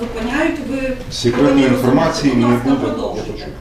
зупиняють, ви Секретної повинні інформації розуміти. не Будь ласка, буде. Я продовжуйте. почув.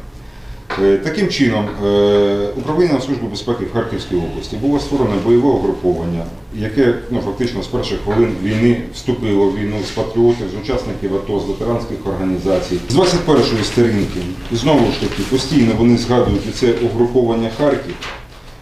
Е, Таким чином, е, управлінням Служби безпеки в Харківській області було створено бойове угруповання, яке ну, фактично з перших хвилин війни вступило в війну з патріотів, з учасників АТО, з ветеранських організацій. З 21-ї сторінки, знову ж таки, постійно вони згадують це угруповання Харків,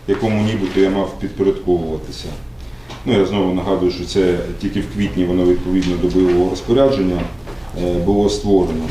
якому нібито я мав підпорядковуватися. Ну, я знову нагадую, що це тільки в квітні воно відповідно до бойового розпорядження було створено.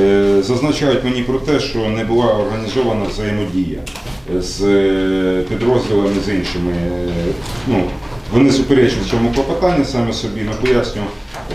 Е, Зазначають мені про те, що не була організована взаємодія з е, підрозділами з іншими. Е, Ну, вони суперечать цьому клопотанню саме собі, але поясню,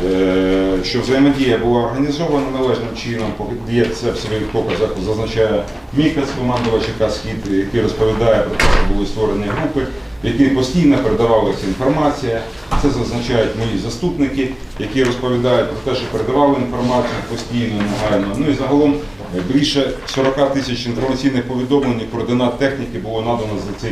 е, що взаємодія була організована належним чином. Є це в своїх показах зазначає Мікас, командувач ЯК «Схід», який розповідає про те, що були створені групи, які постійно передавалася інформація. Це зазначають мої заступники, які розповідають про те, що передавали інформацію постійно, негайно. Ну і загалом е, більше 40 тисяч інформаційних повідомлень координат техніки було надано за цей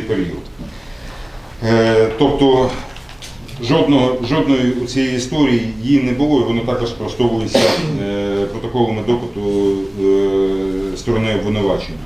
період. Е, Тобто жодного, жодної у цієї історії її не було, і воно також спростовується е, протоколами допиту е, сторони обвинувачення.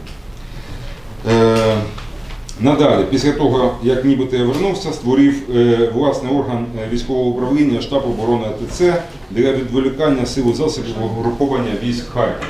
Надалі, після того, як нібито я вернувся, створив власний орган військового управління штаб оборони АТЦ для відволікання сил засобів угруповання військ Харків.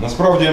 Насправді,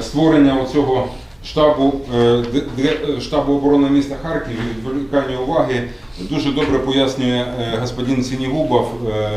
створення оцього штабу, е, е, штабу оборони міста Харків. Відволікання уваги дуже добре пояснює е, господин Сінігубов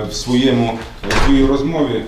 в своєму в своїй розмові,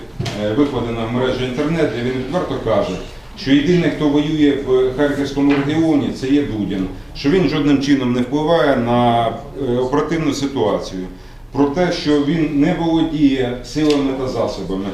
викладена в мережі інтернет, де він відверто каже, що єдиний, хто воює в Харківському регіоні, це є Дудін, що він жодним чином не впливає на оперативну ситуацію, про те, що він не володіє силами та засобами.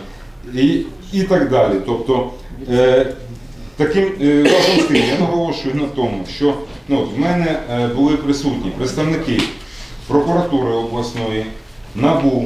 І, і так далі. Тобто, таким разом з тим, я наголошую на тому, що ну, в мене е, були присутні представники прокуратури обласної, НАБУ,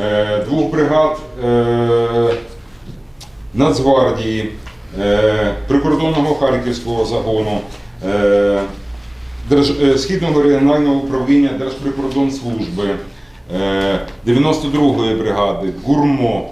е, двох бригад. Е, Нацгвардії, прикордонного Харківського загону, Східного регіонального управління Держприкордонслужби, е, 92-ї бригади, ГУРМО,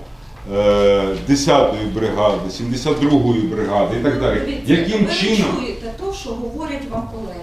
10-ї бригади, 72-ї бригади і так далі. Дивіться, Яким ви чином? чуєте те, що говорять вам колеги.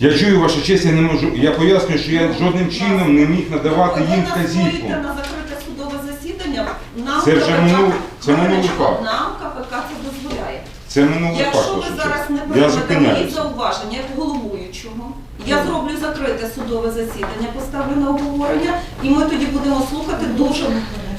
Я чую ваша честь, я не можу. Я пояснюю, що я жодним чином не міг надавати їм нас вказівку. стоїте на закрите судове засідання. Нам Це вже КПК це минулий факт. Нам КПК це дозволяє. Це минулий Якщо факт. ви ваша зараз честь. не Я приймете мої зупиняюся. зауваження як головуючого, я зроблю закрите судове засідання, поставлю на обговорення, і ми тоді будемо слухати дуже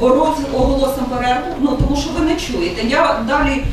роз- оголосимо перерву, ну тому що ви не чуєте. Я далі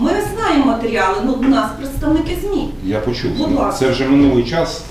ми знаємо матеріали, ну у нас представники ЗМІ. Я почув. Будь ласка. Це вже минулий час.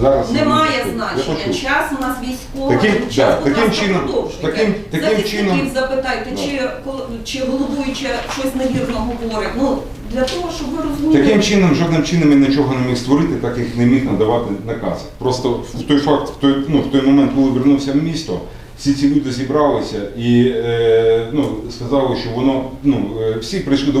Зараз Немає Я значення. почув. Час у нас військовий. Таким- час, да, таким чином- таким- таким чином- запитайте, Да. чи, кол- чи головуюча щось невірно говорить. Ну, для того, щоб ви розуміли. Таким чином, жодним чином я нічого не міг створити, так як не міг надавати накази. Просто в той факт, в той, ну, в той момент, коли вернувся в місто, всі ці люди зібралися і е, ну, сказали, що воно ну, е, всі прийшли до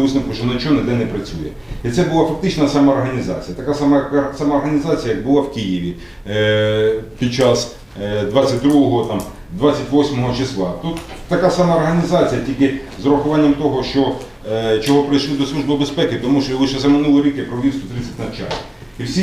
висновку, що нічого ніде не працює. І це була фактично самоорганізація. Така сама самоорганізація, як була в Києві е, під час е, 22-го, там, 28 числа. Тут така сама організація, тільки з урахуванням того, що е, чого прийшли до Служби безпеки, тому що лише за минулий рік я провів 130 навчань. І всі